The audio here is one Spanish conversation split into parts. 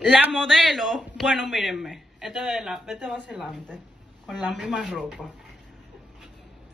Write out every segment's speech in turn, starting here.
La modelo, bueno, mírenme, este, de la, este va hacia adelante, con la misma ropa.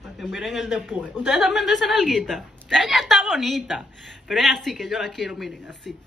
Para que miren el después. Ustedes también de esa nalguita. Ella está bonita, pero es así que yo la quiero, miren, así.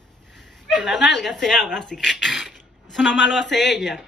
Que la nalga se abra así. Eso nada más lo hace ella.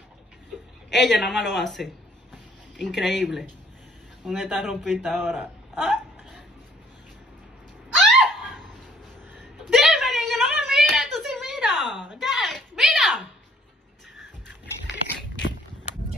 Ella nada más lo hace. Increíble. Con esta ropita ahora. ¡Ah! ¡Ah! Dime, que no me mires, tú sí mira. Mira.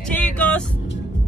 Chicos,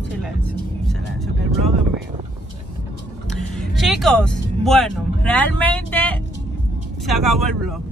silencio, silencio, que el blog es mío. Chicos, bueno, realmente se acabó el blog.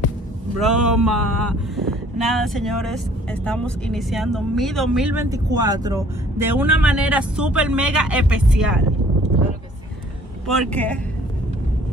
Broma. Nada, señores, estamos iniciando mi 2024 de una manera súper mega especial. Claro que sí. Porque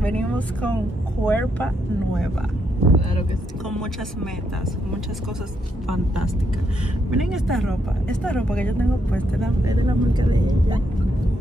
venimos con cuerpa nueva, Claro que sí. con muchas metas, muchas cosas fantásticas. Miren esta ropa, esta ropa que yo tengo puesta es, la- es de la marca de ella.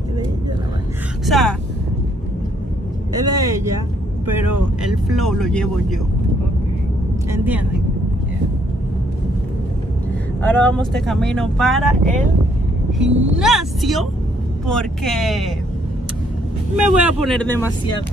Es de ella la marca. O sea, es de ella, pero el flow lo llevo yo. Ok. ¿Entienden? Yeah. Ahora vamos de camino para el gimnasio porque me voy a poner demasiado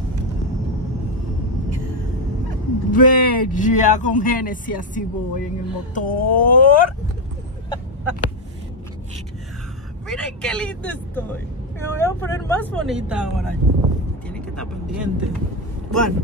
bella con Genesis así voy en el motor. Miren qué linda estoy. Me voy a poner más bonita ahora. Tiene que estar pendiente. Bueno,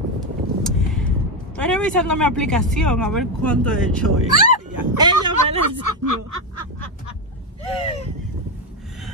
estoy revisando mi aplicación a ver cuánto he hecho hoy. Ella me la enseñó.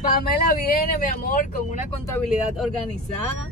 Pamela viene, mi amor, con una contabilidad organizada.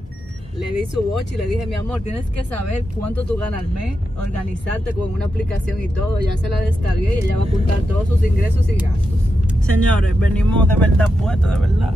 Le di su watch y le dije, mi amor, tienes que saber cuánto tú ganas al mes, organizarte con una aplicación y todo. Ya se la descargué y ella va a apuntar todos sus ingresos y gastos. Señores, venimos de verdad puestos, de verdad.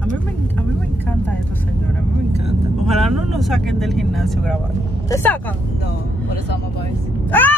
A mí, me, a mí me encanta esto, señores. A mí me encanta. Ojalá no nos saquen del gimnasio grabando. ¿Te sacan? No, por eso vamos para eso. ¡Ay!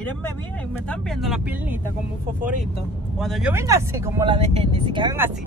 Mírenme bien, me están viendo la piernita como un foforito. Cuando yo venga así, como la de Genesis, que hagan así.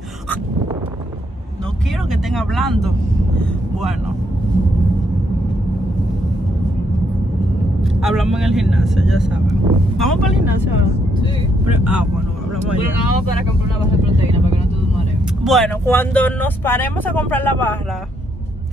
No quiero que estén hablando. Bueno. Hablamos en el gimnasio, ya saben. Vamos para el gimnasio ahora. Sí. Pero- ah, bueno, hablamos Pero allá. no vamos para comprar una baja de proteína para que no te dé mareo. Bueno, cuando nos paremos a comprar la barra,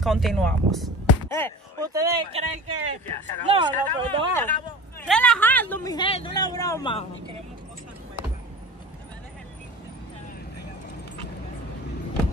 continuamos. Eh, ¿Ustedes creen que.? No, no, no. Relajando, mi gente, una broma.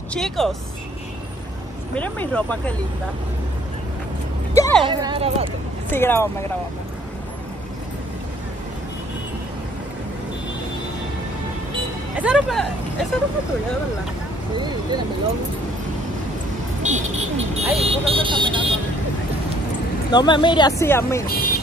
Chicos, miren mi ropa, qué linda. ¿Qué? Sí, grabame, grabame. Esa ropa, esa ropa tuya, de verdad. Sí, tiene mi logo. Ay, ¿por qué me está mirando? No me mire así a mí.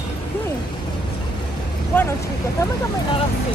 Bueno, chicos, déjame caminar así.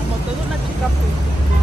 Como toda una chica fit.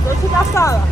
Yo soy casada.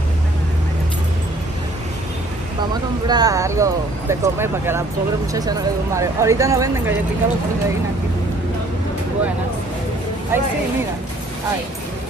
Vamos a comprar algo de comer para que la pobre muchacha no le dé un mareo. Ahorita no venden galletitas de proteína aquí. Buenas. Ay, sí, mira. Ay,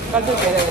¿cuál tú quieres?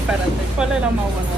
Espérate, ¿cuál es la más buena?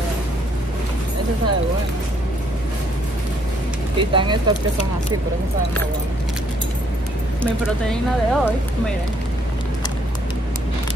Esa sabe buena. Y están estas que son así, pero esa sabe más buena. Mi proteína de hoy, miren.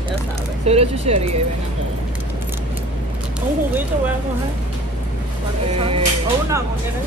Ya saben. Cero chuchería y ven Un juguito voy a coger. que Eh. O un agua, ¿quieres?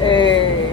Eh,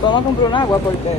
vamos a comprar un agua porque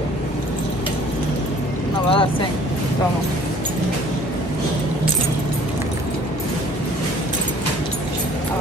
nos va a dar sed. Vamos.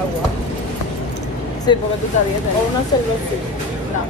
Agua. Sí, porque tú estás bien. O una cervecita. No.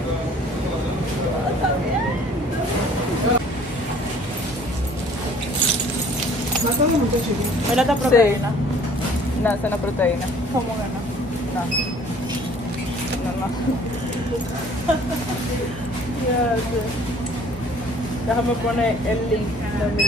Mira esta proteína. No, esa no es proteína. ¿Cómo que no? No. No. Déjame poner el link de mi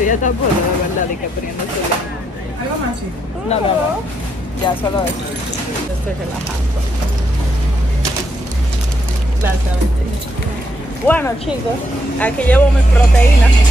Ella está por la verdad y que poniendo su Algo más, sí. No, no, no. Ya solo eso. Estoy relajando. Gracias. Bueno, chicos, aquí llevo mis proteínas.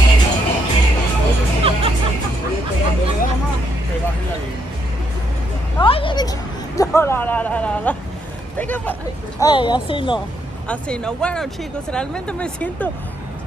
Oye, no, no, no, no, no, Ay, así no, así no. Bueno, chicos, realmente me siento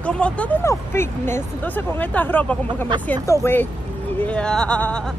como todo uno fitness. Entonces, con esta ropa, como que me siento bella.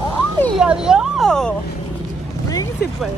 ¡Ay, adiós! Príncipe.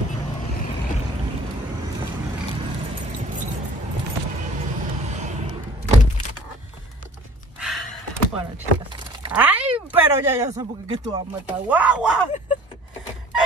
Bueno, chicas. ¡Ay, pero ya yo sé por qué tú amas esta guagua!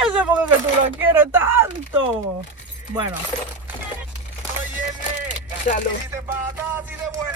Yo sé por qué tú la quieres tanto. Bueno, Salud.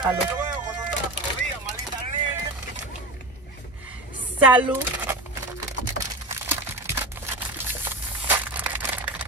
salud. Salud.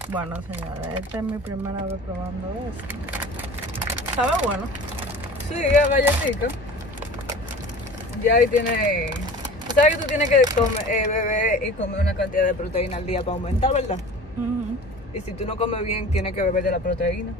Bueno, señores, esta es mi primera vez probando esto. ¿Sabe bueno? Sí, es galletita. Ya ahí tiene. Tú sabes que tú tienes que comer, eh, beber y comer una cantidad de proteína al día para aumentar, ¿verdad? Ujú. Y si tú no comes bien, tienes que beber de la proteína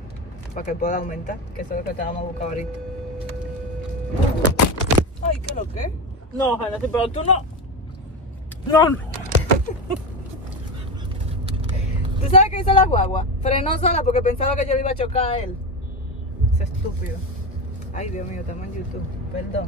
para que pueda aumentar, que eso es lo que te vamos a buscar ahorita. Ay, ¿qué lo que? No, Genesis, pero tú no. No, no. ¿Tú sabes qué hizo la guagua? Frenó sola porque pensaba que yo le iba a chocar a él. Es estúpido. Ay, Dios mío, estamos en YouTube. Perdón.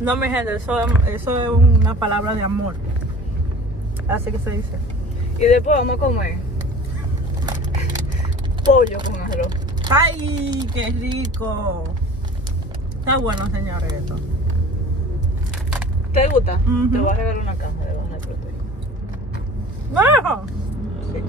No, mi gente, eso, eso es una palabra de amor. Así que se dice. Y después vamos a comer pollo con arroz. ¡Ay, qué rico! Está bueno, señores, esto. ¿Te gusta? Te voy a regalar una caja de baja de proteína. ¡No! Sí.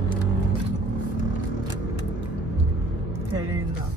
Qué linda.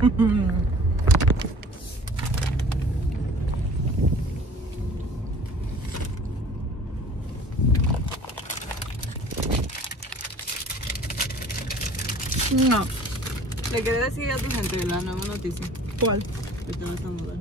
No. Le quería decir a tu gente la nueva noticia ¿Cuál? que te vas a mudar.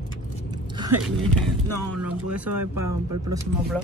Ay, mi gente. No, no, pues eso es para, el próximo blog.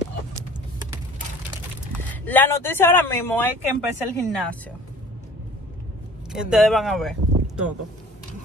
La noticia ahora mismo es que empecé el gimnasio. Y ustedes van a ver todo.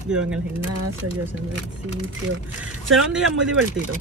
Yo en el gimnasio, yo haciendo ejercicio. Será un día muy divertido.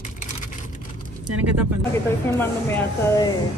Tienen que estar pendientes. Aquí estoy filmando mi acta de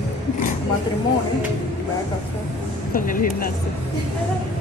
matrimonio. Voy a casar con el gimnasio.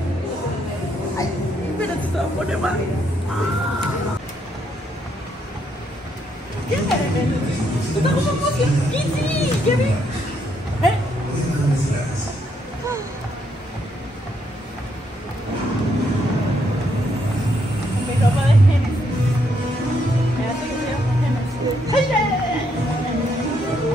Ay, pero se va a poner mal. ¿Qué eres? ¿Tú estás como emocionado? ¿Qué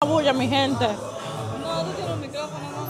una bulla, mi gente. No, tú tienes un micrófono, mamá.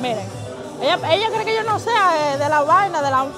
Miren, ella, ella cree que yo no sé eh, de la vaina, de la... Ahí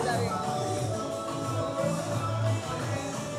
está bien.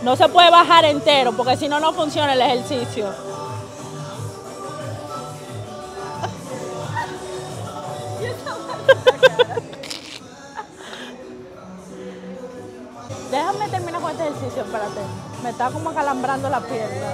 No se puede bajar entero porque si no, no funciona el ejercicio. Espérate. Me está como acalambrando la pierna.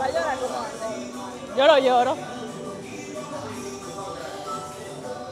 Va a llorar como antes. Yo lo lloro.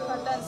Faltan.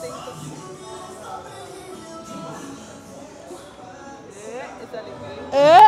Eh. Eh,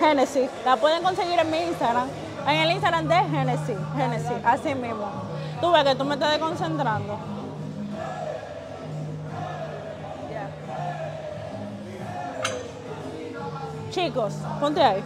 Genesis. La pueden conseguir en mi Instagram. En el Instagram de Genesis. Genesis, así mismo. Tú ves que tú me estás desconcentrando. Chicos, ponte ahí.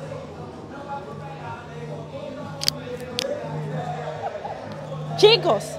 Chicos,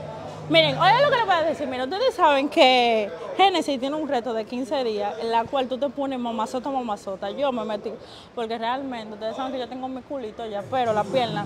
miren, oye lo que les voy a decir. Miren, ustedes saben que Genesis tiene un reto de 15 días en la cual tú te pones mamazota, mamazota. Yo me metí, porque realmente ustedes saben que yo tengo mi culito ya, pero la pierna.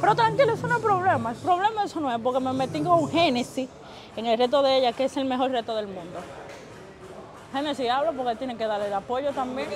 Pero tranquilo, eso no es problema. El problema eso no es porque me metí con Genesis en el reto de ella, que es el mejor reto del mundo. Genesis habla porque tiene que darle el apoyo también.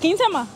15 más.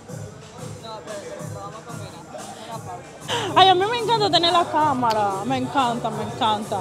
Ay, a mí me encanta tener la cámara. Me encanta, me encanta.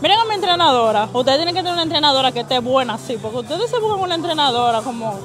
Miren a mi entrenadora. Ustedes tienen que tener una entrenadora que esté buena así, porque ustedes se buscan una entrenadora como.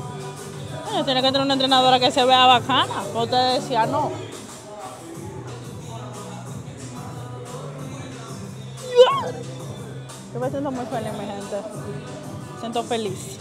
Tienen que tener una entrenadora que se vea bacana. Ustedes decían, no. Yo me siento muy feliz, mi gente. Me siento feliz.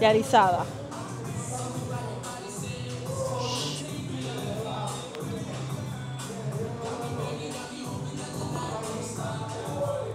Y arizada.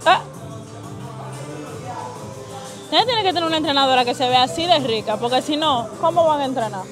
Ah. Ustedes tienen que tener una entrenadora que se vea así de rica, porque si no, ¿cómo van a entrenar?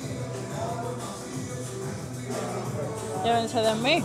Llévense de mí.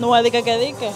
No es de que que dique.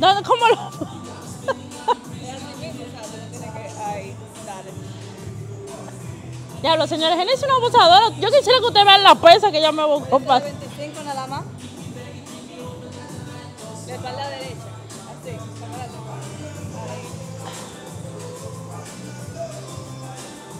Que. Ahí, dale. Diablo, señores, él es una abusadora. Yo quisiera que ustedes vean la pesa que ella me buscó. pa- 25 nada más. De espalda derecha.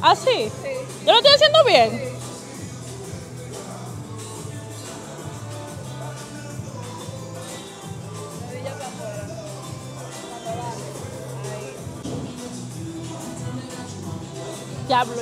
Así. Así. Sí. Yo lo estoy haciendo bien.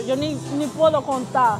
Yo ni, ni puedo contar.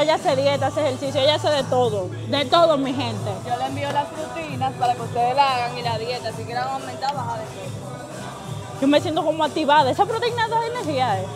Ella hace ella dieta, hace ejercicio, ella hace de todo. De todo, mi gente. Yo le envío las rutinas para que ustedes la hagan y la dieta. Si quieren aumentar, bajar de peso. Yo me siento como activada. Esa proteína da energía, eh.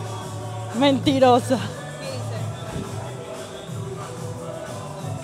Mentirosa. 15.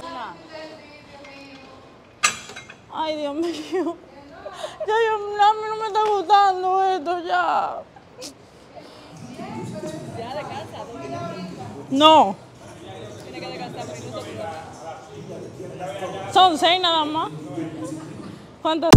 Una. Ay, Dios mío. Ya, yo, a mí no me está gustando esto, ya. Ya descansa. No, Tiene que descansar minutos. Son seis nada más. ¿Cuántas?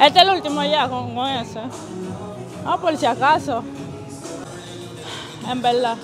Este es el último ya con, con ese. Ah, por si acaso. En verdad.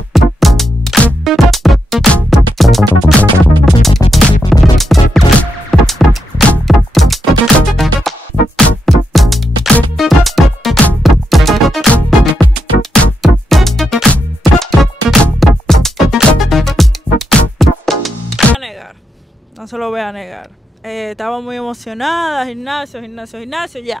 Gimnasio, gimnasio, gimnasio, ya.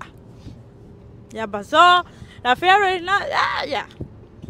Ya pasó. La fiebre, gimnasio, ya, ya.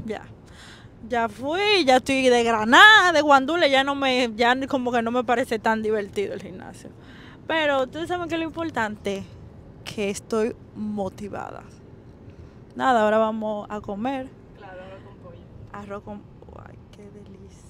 Ya. Ya fui, ya estoy de Granada, de Guandule, ya no me, ya como que no me parece tan divertido el gimnasio. Pero ustedes saben que lo importante, que estoy motivada. Nada, ahora vamos a comer Claro, ahora con pollo. arroz con... Ay, qué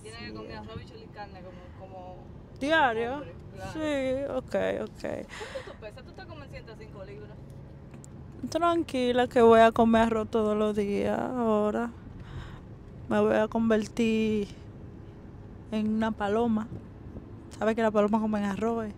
Tiene que comer delicia. arroz, y carne como, como ¿Diario? Sí, ok, ok. ¿Cuánto tú pesas? Tú estás como en 105 libras. Tranquila que voy a comer arroz todos los días ahora. Me voy a convertir en una paloma. ¿Sabes que las palomas comen arroz? eh?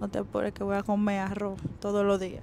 No te apures que voy a comer arroz todos los días.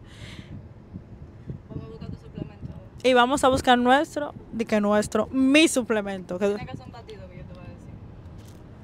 Vamos a buscar tu suplemento. ahora. Y vamos a buscar nuestro, de que nuestro, mi suplemento. Que... Tiene que ser un batido que yo te voy a decir.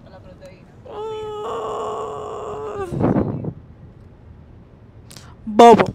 Para la proteína. Ah. Bobo.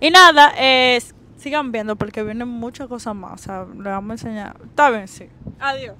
Y nada, eh, sigan viendo porque vienen muchas cosas más. O les vamos a enseñar. Está bien, sí. Adiós.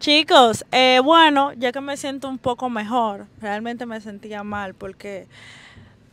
Chicos, eh, bueno, ya que me siento un poco mejor, realmente me sentía mal porque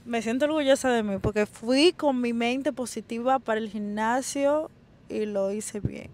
me siento orgullosa de mí porque fui con mi mente positiva para el gimnasio y lo hice bien.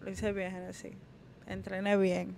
Lo hice bien, así. Entrené bien.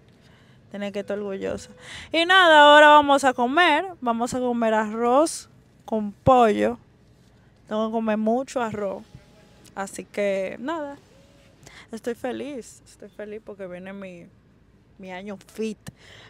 Tenía que estar orgullosa. Y nada, ahora vamos a comer. Vamos a comer arroz con pollo. Tengo que comer mucho arroz. Así que nada. Estoy feliz. Estoy feliz porque viene mi, mi año fit.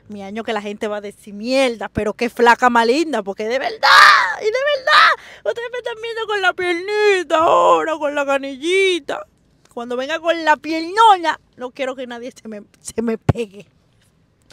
Mi año que la gente va a decir mierda, pero qué flaca más linda. Porque de verdad, y de verdad, ustedes me están viendo con la piernita ahora, con la canillita. Cuando venga con la piernona, no quiero que nadie se me, se me pegue.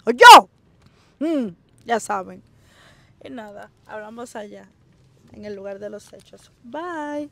¡O yo! Mm, ya saben. Y nada, hablamos allá, en el lugar de los hechos. Bye.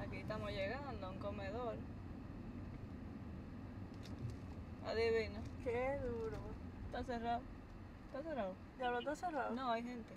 Aquí estamos llegando a un comedor. Adivina. Qué duro. Está cerrado. Está cerrado. ¿Ya lo está cerrado? No, hay gente.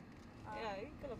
Ah. ¿Es ahí? ¿Qué lo?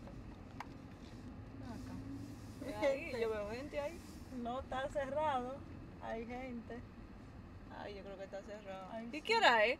Ven acá. ¿Es ahí? Yo veo gente ahí. No está cerrado. Hay gente. Ay, yo creo que está cerrado. Ay, ¿Y qué hora es?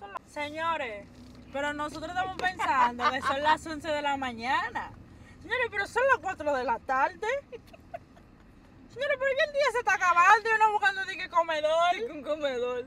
Son las- Señores, pero nosotros estamos pensando que son las 11 de la mañana. Señores, pero son las 4 de la tarde. Señores, pero ya el día se está acabando y uno buscando de qué comedor. Un comedor.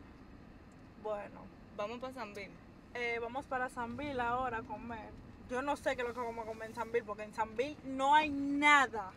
Bueno, Vamos para San Bill. eh, vamos para San Bill ahora a comer. Yo no sé qué es lo que vamos a comer en San Bill porque en San Bill no hay nada.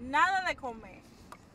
Nada de comer.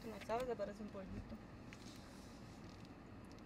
Tú no sabes que parece un pollito.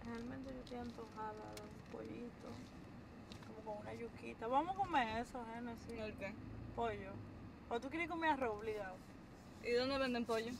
Realmente yo estoy antojada de un pollito. Como con una yuquita. Vamos a comer eso, Genesis. ¿El qué? Pollo. ¿O tú quieres comer arroz obligado? ¿Y dónde venden pollo?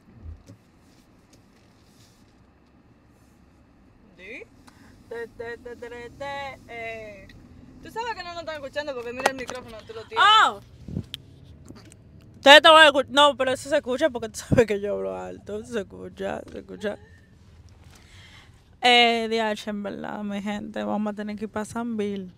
¿Sí? Te, te, te, te, te, te, eh. Tú sabes que no nos están escuchando porque mira el micrófono, tú lo tienes. ¡Oh! Ustedes te van a escuchar. No, pero eso se escucha porque tú sabes que yo hablo alto. Se escucha, se escucha. Eh, DH, en verdad, mi gente. Vamos a tener que ir para San Bill.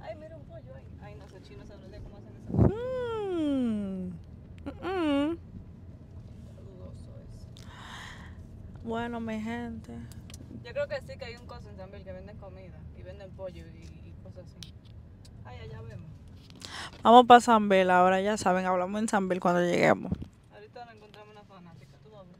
Ay, mira un pollo ahí. Ay, no sé, chino sabrá de cómo hacen esa Mm. Mm-mm. dudoso eso. Bueno, mi gente. Yo creo que sí que hay un coso en San Bill que venden comida y venden pollo y, y cosas así. Ay, allá vemos. Vamos para San Bill ahora, ya saben. Hablamos en San Bill cuando lleguemos. Ahorita nos encontramos una fanática, tú vas a ver.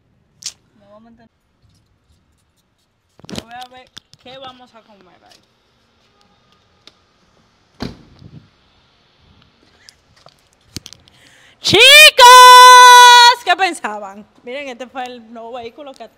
Me voy a mantener. Voy a ver qué vamos a comer ahí. ¡Chicos! ¿Qué pensaban? Miren, este fue el nuevo vehículo que...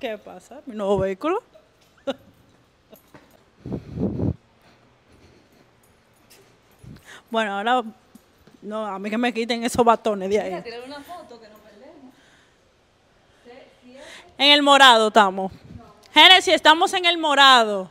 ¿Qué pasa? ¿Mi nuevo vehículo? bueno, ahora... No, a mí que me quiten esos batones de ahí. Mira, tirar una foto que no perdemos. En el morado estamos. Génesis, estamos en el morado.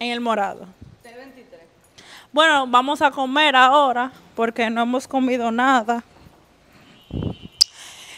En el morado. T23. Bueno, vamos a comer ahora porque no hemos comido nada.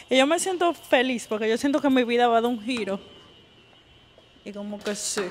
Y yo me siento feliz porque yo siento que mi vida va a dar un giro. Y como que sí.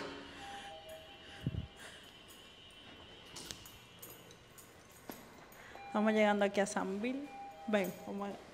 Estamos llegando aquí a San Bill. Ven, vamos a...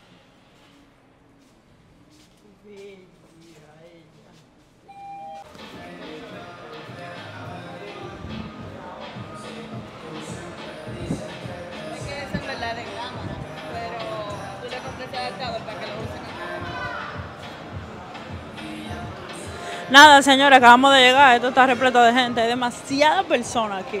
Nada, señores, acabamos de llegar. Esto está repleto de gente. Hay demasiadas personas aquí.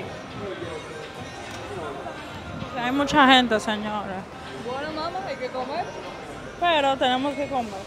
Hay mucha gente, señores. Bueno, mamá, hay que comer. Pero tenemos que comer.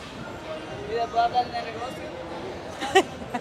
Y después hablar de negocio.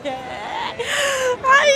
¡Ay!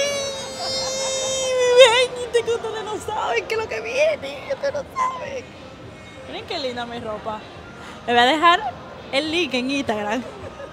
Ven, que ustedes no saben qué es lo que viene. Ustedes no saben. Miren qué linda mi ropa. Le voy a dejar el link en Instagram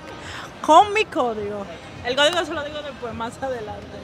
con mi código. El código se lo digo después, más adelante.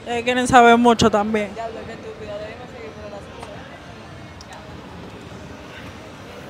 Ustedes quieren saber mucho también. Diablo, qué estúpida. Debemos seguir por la ascensor.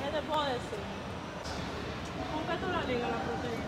¿Qué te puedo decir? ¿Con qué tú la ligas la proteína?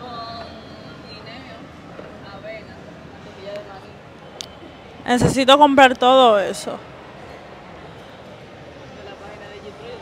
Con guineo, avena, mantequilla de maní. Necesito comprar todo eso. de la página de YouTube.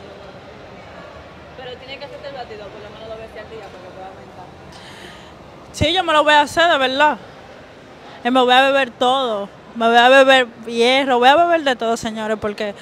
Pero tiene que hacerte el batido, por lo menos dos veces al día para que pueda aumentar. Sí, yo me lo voy a hacer, de verdad. Y me voy a beber todo. Me voy a beber hierro, voy a beber de todo, señores, porque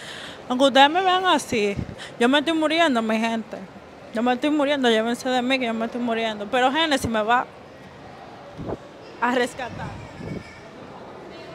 aunque ustedes me vean así, yo me estoy muriendo, mi gente. Yo me estoy muriendo, llévense de mí que yo me estoy muriendo. Pero Génesis me va a rescatar.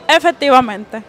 Efectivamente.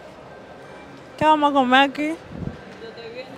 ¿Qué vamos a comer aquí? Yo estoy viendo.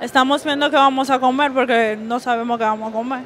Estamos viendo qué vamos a comer porque no sabemos qué vamos a comer.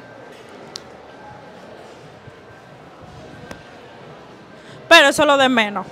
Pero eso es lo de menos.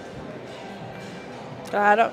Claro.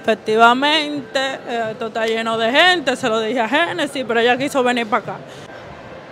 Efectivamente, eh, esto está lleno de gente, se lo dije a Génesis, pero ella quiso venir para acá.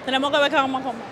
Tenemos que ver qué vamos a comer.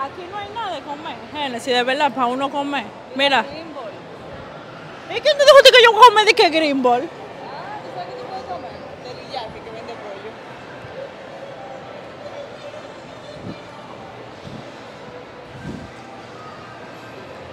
Aquí no hay nada de comer, Génesis, de verdad, para uno comer. Mira. ¿Y quién te dijo que yo come de que Green Ball? Ah, ¿tú sabes qué tú puedes comer? Teriyaki que vende pollo.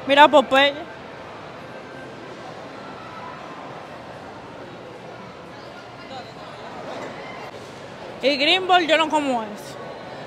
Mira Popeye. Y Green yo no como eso.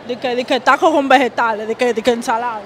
De que, de que tacos con vegetales, de que, de que ensalada.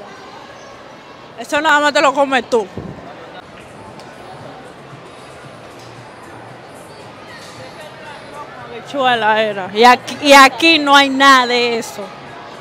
Eso nada más te lo comes tú. Habichuela era. Y aquí, y aquí no hay nada de eso.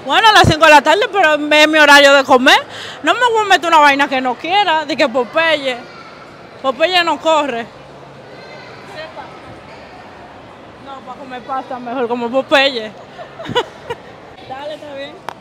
Bueno, a las 5 de la tarde, pero es mi horario de comer. No me voy a meter una vaina que no quiera, de que Popeye. Popeye no corre. No, para comer pasta mejor como Popeye. Dale, está bien.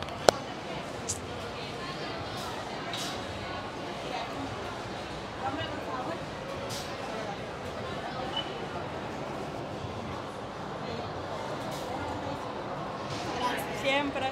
Siempre.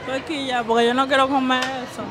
Estoy aquí ya, porque yo no quiero comer eso.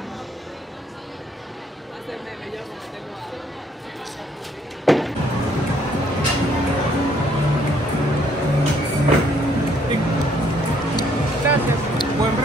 Gracias. Buen.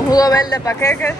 Un jugo verde para qué, qué?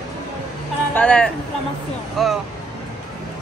Para la Para- inflamación. Oh.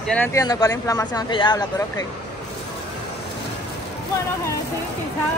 Yo no entiendo cuál inflamación que ella habla, pero ok. Bueno, Genesis, quizá.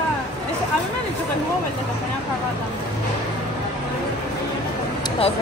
es- a mí me han dicho que el jugo verde te pone a cagar también. Ok.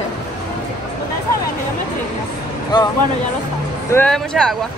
Ustedes saben que yo me trino. Oh. Bueno, ya lo saben. ¿Tú bebes mucha agua?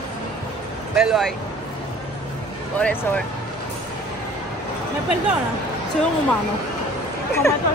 Velo ahí. Por eso es. ¿Me perdonan? Soy un humano. Como fotos.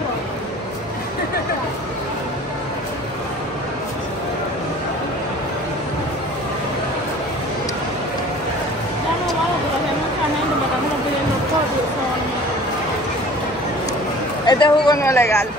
Este jugo no es legal.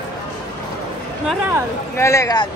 No es real. No es legal.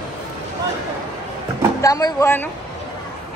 Está muy bueno.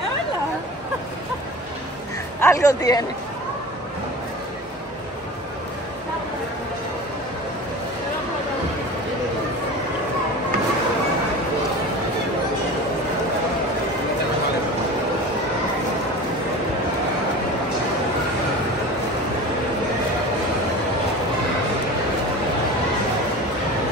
Es verdad. Algo tiene.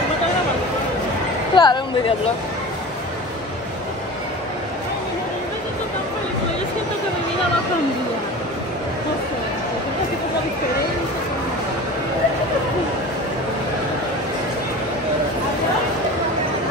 ¿Cómo estás grabando? Claro, un videoblog. Yo siento que mi vida va a cambiar. No sé, siento así como diferente.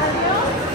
Adiós. Adiós.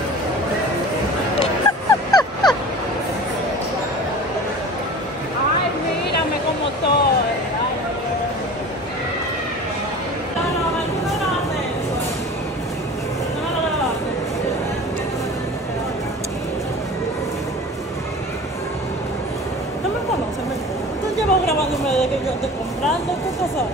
me conoce, me Tú llevas grabándome desde que yo estoy comprando, ¿qué pasa?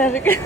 Me voy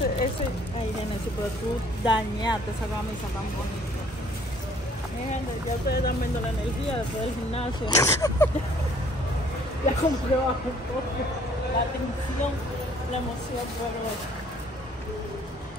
ese, ese. Ay, Genesis, pero tú dañaste esa camisa tan bonita. Mi gente, ya ustedes están viendo la energía después del gimnasio. ya compré bajo la tensión, la emoción, pero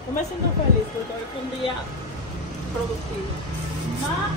yo me siento feliz porque hoy fue un día productivo. Más.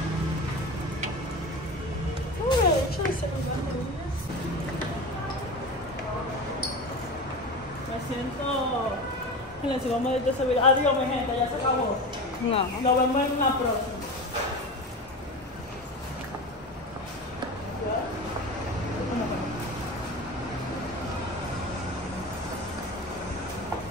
Me siento. Le sigo a ese video. Adiós, mi gente, ya se acabó. No. Nos vemos en una próxima.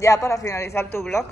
Ya para finalizar tu vlog.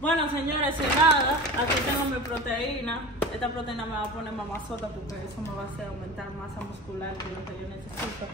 Bueno, señores, sin nada, aquí tengo mi proteína. Esta proteína me va a poner mamazota porque eso me va a hacer aumentar masa muscular, que es lo que yo necesito.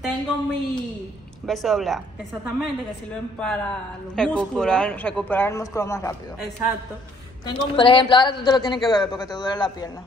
Tengo mi. Beso doble A. Exactamente, que sirven para los Recuperar, músculos. recuperar el músculo más rápido. Exacto. Tengo. Por ejemplo, ahora tú te lo tienes que beber porque te duele la pierna.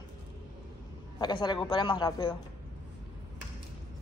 Para que se recupere más rápido.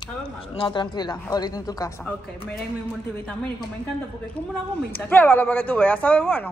¿Sabe malo? No, tranquila, ahorita en tu casa. Ok, miren mi multivitamínico, me encanta porque es como una gomita. que- Pruébalo para que tú veas, ¿sabe bueno?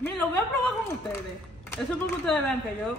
Miren, lo voy a probar con ustedes. Eso es porque ustedes vean que yo.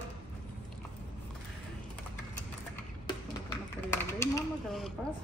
Como que no quería abrir, mamá, ¿qué es lo que pasa?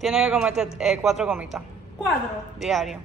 Tienes que comerte eh, cuatro gomitas Cuadro. diario.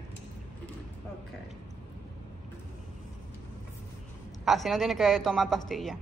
Ok. Así no tienes que tomar pastillas.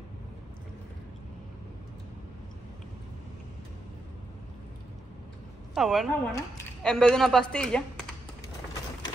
Está bueno. Está bueno. En vez de una pastilla.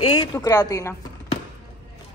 Y tu creatina.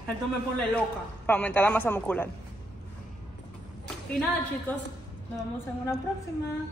Esto me pone loca. Para aumentar la masa muscular. Y nada, chicos. Nos vemos en una próxima.